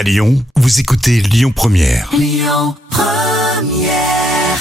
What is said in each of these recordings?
À Lyon, vous écoutez Lyon Première.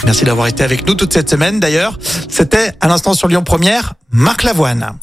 Merci d'avoir été avec nous toute cette semaine. D'ailleurs, c'était à l'instant sur Lyon Première, Marc Lavoine.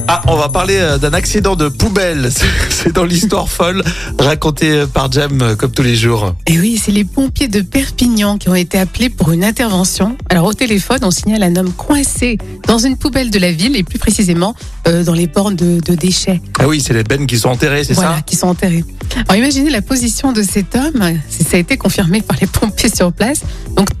Ah, on va parler euh, d'un accident de poubelle. C'est- dans l'histoire folle racontée par Jem euh, comme tous les jours. Et oui, c'est les pompiers de Perpignan qui ont été appelés pour une intervention. Alors au téléphone, on signale un homme coincé dans une poubelle de la ville et plus précisément euh, dans les bornes de, de déchets. Ah oui, c'est les bennes qui sont enterrées, c'est voilà, ça? qui sont enterrés. Alors imaginez la position de cet homme, si ça a été confirmé par les pompiers sur place. Donc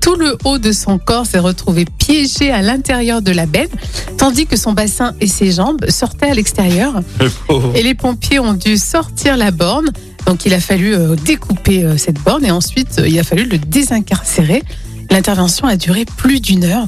tout le haut de son corps s'est retrouvé piégé à l'intérieur de la benne, tandis que son bassin et ses jambes sortaient à l'extérieur. Et les pompiers ont dû sortir la borne. Donc il a fallu euh, découper euh, cette borne et ensuite euh, il a fallu le désincarcérer. L'intervention a duré plus d'une heure.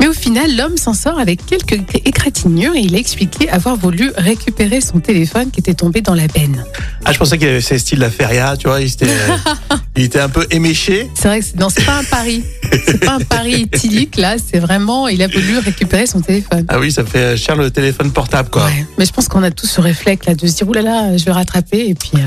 Mais au final, l'homme s'en sort avec quelques égratignures et il a expliqué avoir voulu récupérer son téléphone qui était tombé dans la benne. Ah, je pensais qu'il avait fait style la feria, tu vois, il était, il était un peu éméché. C'est vrai que c'est- pas un pari. C'est pas un pari éthylique là, c'est vraiment il a voulu récupérer son téléphone. Ah oui, ça fait cher le téléphone portable, quoi. Ouais. Mais je pense qu'on a tous ce réflexe là de se dire oulala, je vais rattraper et puis euh.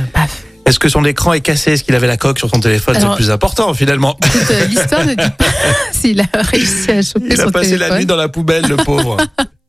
Est-ce que son écran est cassé? Est-ce qu'il avait la coque sur son téléphone? C'est le plus important, finalement. Euh, L'histoire ne dit pas s'il a réussi à choper Il son a passé téléphone. la nuit dans la poubelle, le pauvre.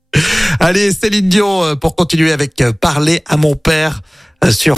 Allez, Céline Dion, euh, pour continuer avec euh, Parler à mon père sur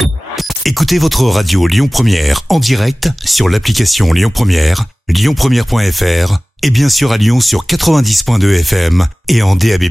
Écoutez votre radio Lyon Première en direct sur l'application Lyon Première, lyonpremière.fr et bien sûr à Lyon sur 90.2 FM et en DAB+.